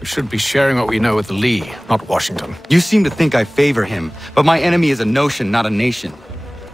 We should be sharing what we know with Lee, not Washington. You seem to think I favor him, but my enemy is a notion, not a nation.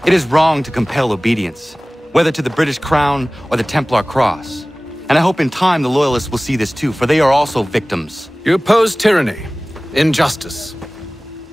It is wrong to compel obedience, whether to the British Crown or the Templar Cross. And I hope in time the Loyalists will see this too, for they are also victims. You oppose tyranny, injustice.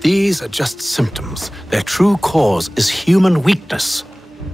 These are just symptoms. Their true cause is human weakness.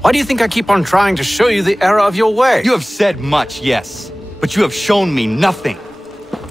Why do you think I keep on trying to show you the error of your way? You have said much, yes, but you have shown me nothing.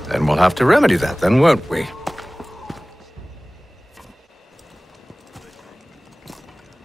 Then we'll have to remedy that then, won't we?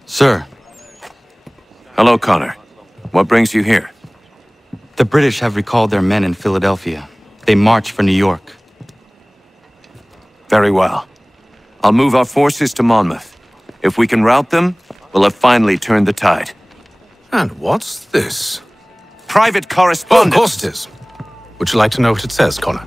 Sir, Hello, Connor. What brings you here? the British have recalled their men in Philadelphia. They march for New York. Very well. I'll move our forces to Monmouth. If we can rout them, we'll have finally turned the tide. And what's this? Private Oh, of course it is. Would you like to know what it says, Connor?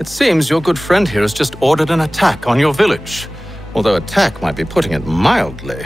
It seems your good friend here has just ordered an attack on your village. Although attack might be putting it mildly.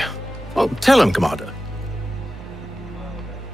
Well, tell him, Commander.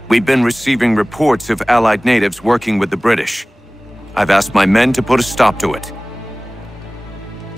We've been receiving reports of Allied natives working with the British. I've asked my men to put a stop to it.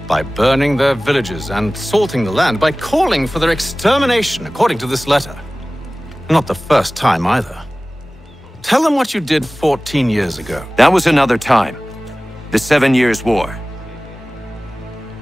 By burning their villages and salting the land, by calling for their extermination, according to this letter. Not the first time either. Tell them what you did 14 years ago. That was another time. The Seven Years' War.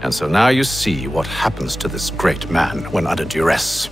And so now you see what happens to this great man when under duress.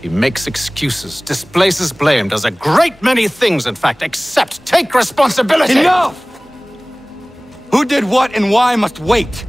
He makes excuses, displaces blame, does a great many things, in fact, except take responsibility. Enough! Who did what and why must wait.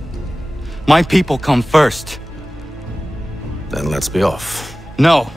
My people come first. Then let's be off. No.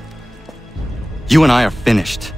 You and I are finished.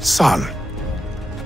Son,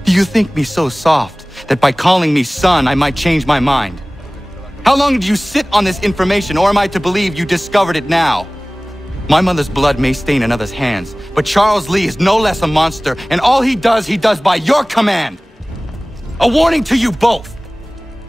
Do you think me so soft that by calling me son, I might change my mind? How long did you sit on this information, or am I to believe you discovered it now? My mother's blood may stain another's hands, but Charles Lee is no less a monster, and all he does, he does by your command. A warning to you both.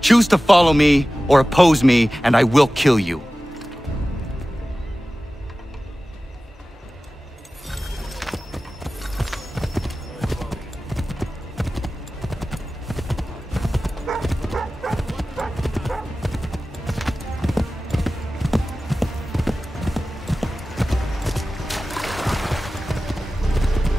Choose to follow me or oppose me, and I will kill you.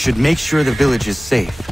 Should make sure the village is safe.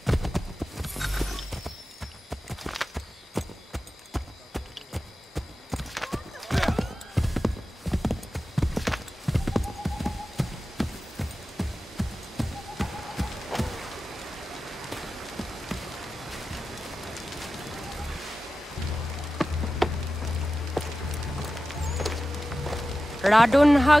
là dun ha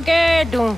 dun,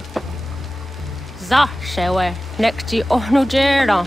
za xe we next chỉ ô nu ra, đó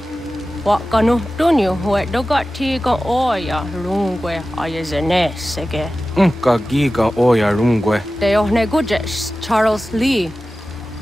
và còn nu dun yu hồi do có thì có ôi à luôn quê ở dưới dưới này sẽ cái ừ cả gì cả ôi à luôn quê để ô này cũng chế Charles Lee.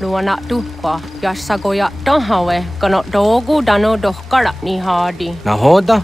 Luôn nãy tu qua ya sa go ya trong hà về còn nó do gu đàn nó đồ cả là ni hà đi na hồ đó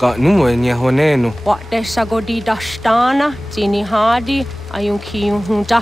cả nu mới nhà hồ nè nu và để sa go đi đó stana chỉ ni hà đi ayung khi hung cha.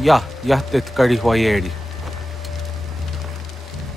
Ja, ja, dit kan ik wel jullie.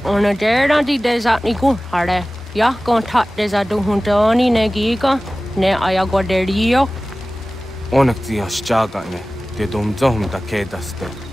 On derde di desa ni ko hadden. Ja, kon ta desa duhuntoni ne giga. ne aja goderio. Onak die als chaga ne. Dit om zo'n takeda stel.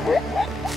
Ha, ha, ha, ha!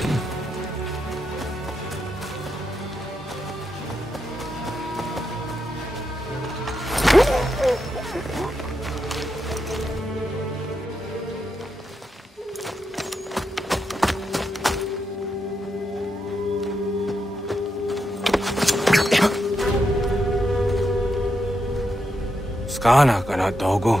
Skana kana dogo.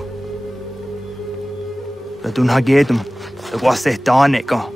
Radun hagedum. The gwase dane ka.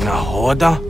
Nahoda?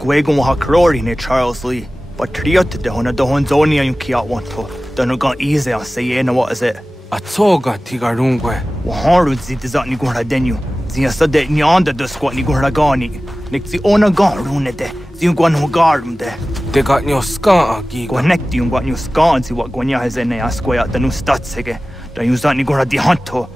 Gwegum wa hakrori ne Charles Lee. But triot de hona do hon zoni ayun kia wanto. Dano gan easy on say yena what is it? Atsoga tiga rungwe. Wa haru zi dizat ni gura denyu. Zi sa de nyanda de squat ni gura gani. Nik zi ona gan rune de. Zi gwan hu garum de. Te gat nyo ska a giga. Gwan nek di un gwan yu skan zi wat gwan ya hezene a squaya danu statsege. Da yu zat ni gura di hanto.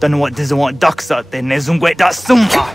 Danu wat dizo daksa de ne zungwe da summa.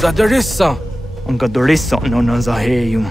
Zadarissa. Unga dorissa no na za heyum.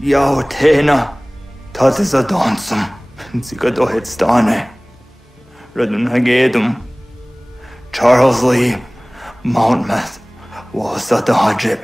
Yao tena, tat is a dansum, zika dohet Rhythmnagedum, Charles Lee, Monmouth, وسط عجب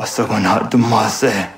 السكنات ماسة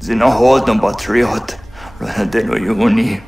زنهوت باتريوت رندل يوني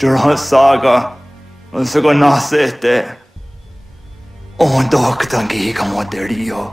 جران ساغا السكناسيت اون دوك تانكي كمودريو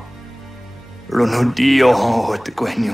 رنوديو هوت كوينيو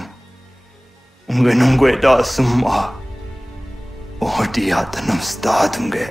unge nungue da summa o dia tanam sta tunge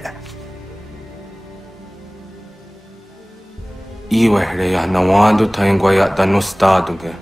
iwehreya nawandu thayngwaya tanustadunge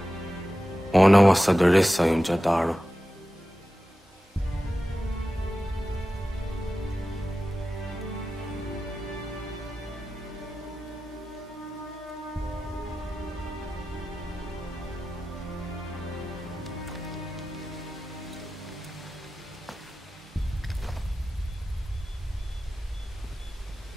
ona wasadresa yunjataro